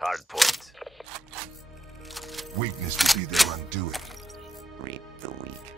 Hard point. Weakness will be their undoing. Reap the weak.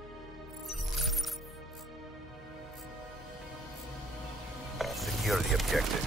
Secure the objective.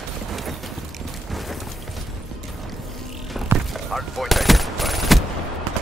Hard point identified.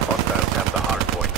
Hostiles have the hard point.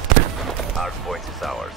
Hard point is ours.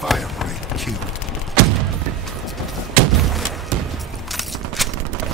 Fire break kill.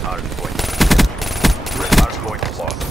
Hard point. Hard point lost.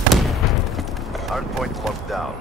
Hard point locked down.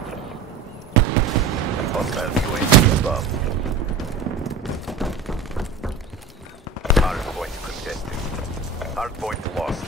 Hostile UAV above. Hard point contested. Hard point lost.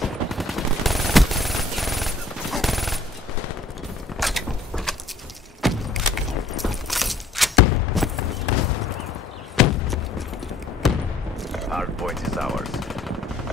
Hard point is ours.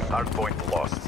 Hard point lost.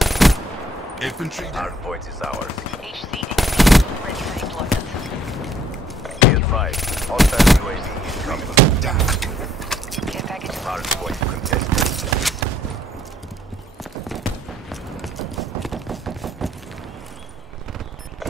Infantry down. Hard point is ours. HC ready for deployment. Be advised, hostile UAV incoming. Down. Care package Hard point contested.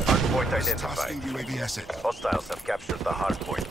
Hard point identified. UAV asset. Hostiles have captured the hard point.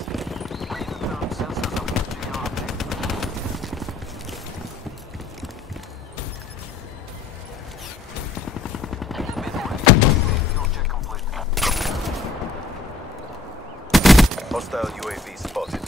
Hostile UAV spotted.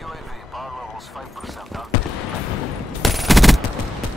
UAV power levels 5% up.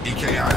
EKI.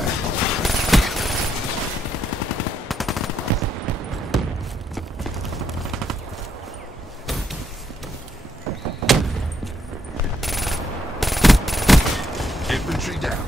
Infantry down.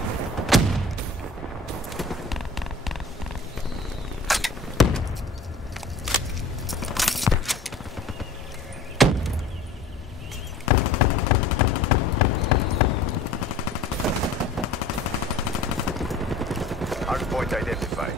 Identified.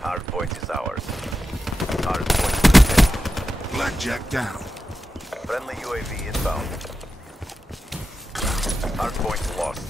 Hard point is ours. Hard point contested. Blackjack down. Friendly UAV inbound. Hard point lost.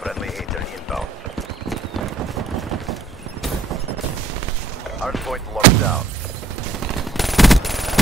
Friendly H.A.T.R. inbound. Hard point locked down.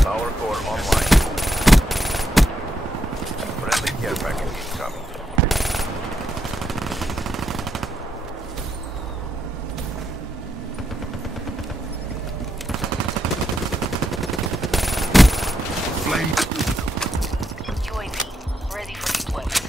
Power core online. Friendly care package incoming. Flame. UAV ready for deployment.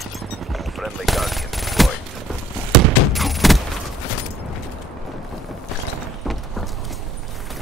Friendly Guardian deployed.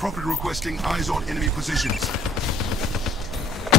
Property requesting eyes on enemy positions.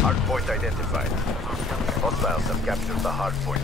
Hard point identified. Hostiles have captured the hard point.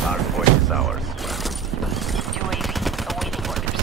Hard point is ours. UAV awaiting orders.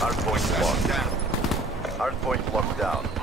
Hard point locked. Hard point locked down.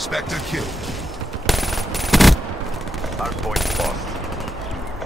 Spectre killed. Hard point lost.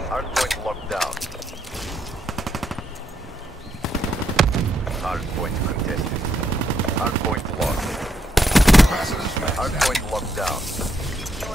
Hard point locked down. Hard point contested. Hard point lost. Capacitors maxed Hard out. point locked down.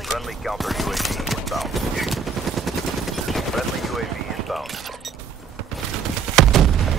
Friendly counter UAV inbound. Friendly UAV inbound.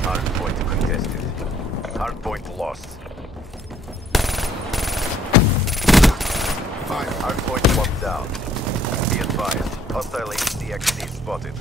Hard point contested. Hard point lost. Fire. Hard point locked down. Be advised, hostile HCXD spotted.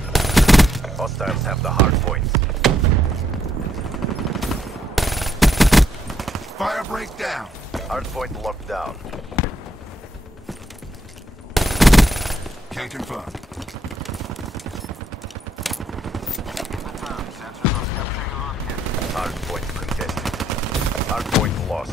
Hostiles have the hard point. Fire break down. Hard point locked down. Can confirm. Hard point contested. Hard point lost.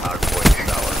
Hard point is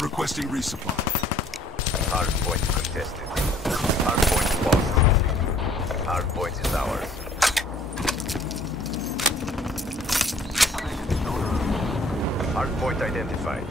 Requesting resupply. Hardpoint contested. Hardpoint lost. Hardpoint is ours. Hardpoint identified.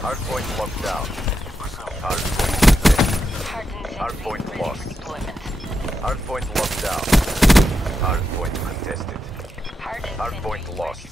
Hardpoint locked down. Hardpoint contested. Hard point lost. deployment. Hardpoint locked down. Hardpoint contested. Hardened Hard point lost.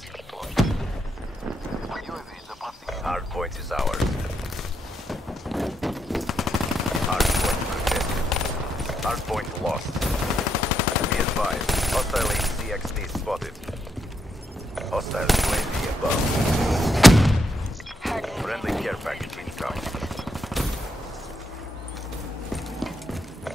Hardpoint is ours. Hardpoint contested. Hardpoint lost. Be advised. Hostile HCXD spotted. Hostile UAV above. Friendly care package incoming.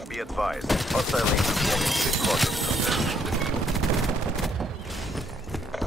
Be advised. Hostile HCXD spotted.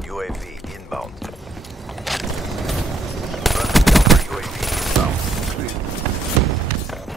UAV inbound. Friendly counter UAV inbound.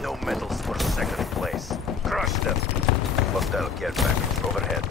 No medals for second place. Crush them. Hostile care package overhead.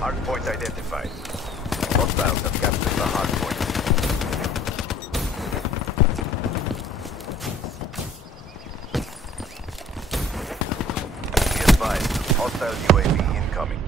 Hardpoint identified. Hostiles have captured the hardpoint. Be advised. Hostile UAV incoming.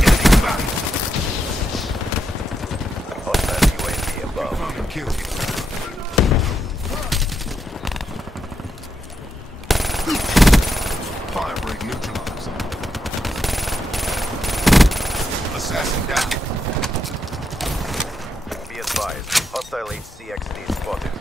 Getting back. Hostile UAV and. Firebreak neutralized. Assassin down. Be advised. Hostile HCXD spotted.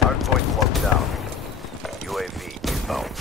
Hardpoint locked down. UAV inbound.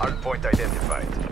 Hardpoint identified.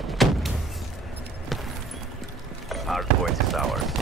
Hardpoint is ours.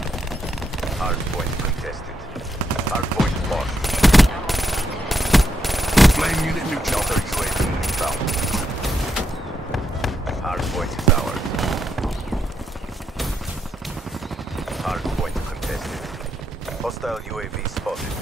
Hardpoint contested. Hardpoint lost. Flame unit neutralized. Counter UAV inbound. Hardpoint is ours. Hardpoint contested. Hostile UAV spotted.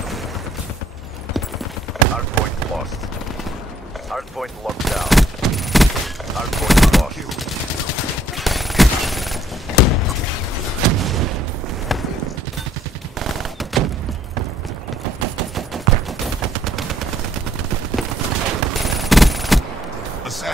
Hardpoint lost. Hardpoint locked down. Hardpoint lost. Killed.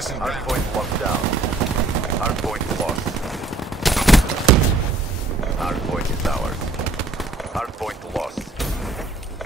Assassin down. Hardpoint locked down. Hardpoint lost. Hardpoint is ours. Hardpoint lost.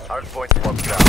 Hardpoint locked down.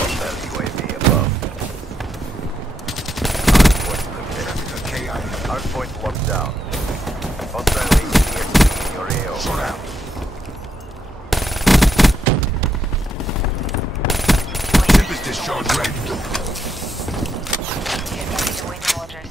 Hostile UAV above. KIA. Hardpoint locked down. Hostile HCXD in your AO. Shut out. Tempest discharge ready. Get ready to wait orders.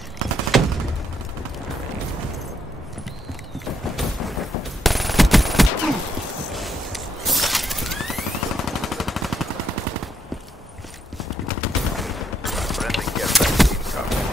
Friendly care package incoming.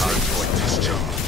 Hardpoint Discharge.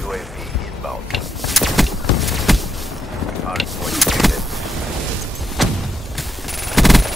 UAV inbound. Hardpoint muted.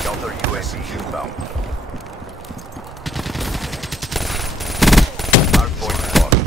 Counter UAV inbound. Hardpoint locked.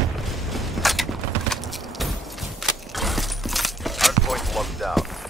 Hardpoint locked down.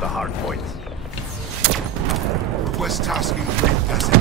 the hard point. Request tasking fleet vessel.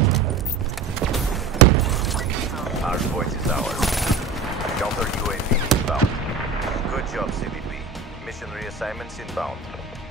Hard point is ours. Counter UAV inbound. Good job, CBP. Mission reassignments inbound.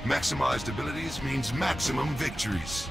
Maximized abilities means maximum victories.